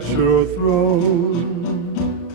at your throne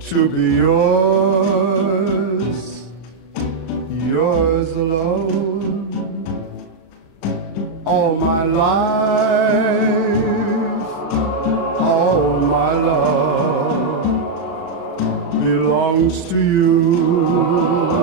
to be yours, yours alone. All my life, all my love belongs to you.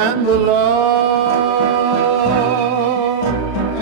And the love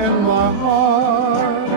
in my heart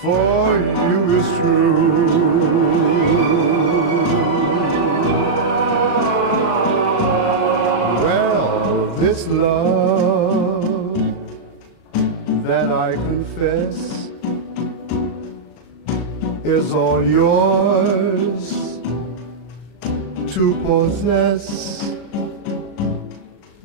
for you is true. Well, this love that I confess is all yours to possess,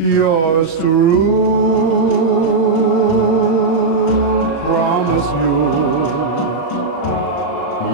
yours to rule. Promise you,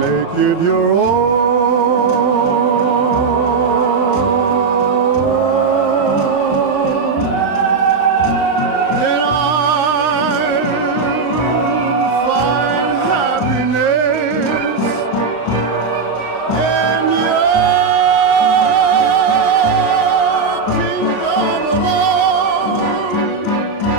make it your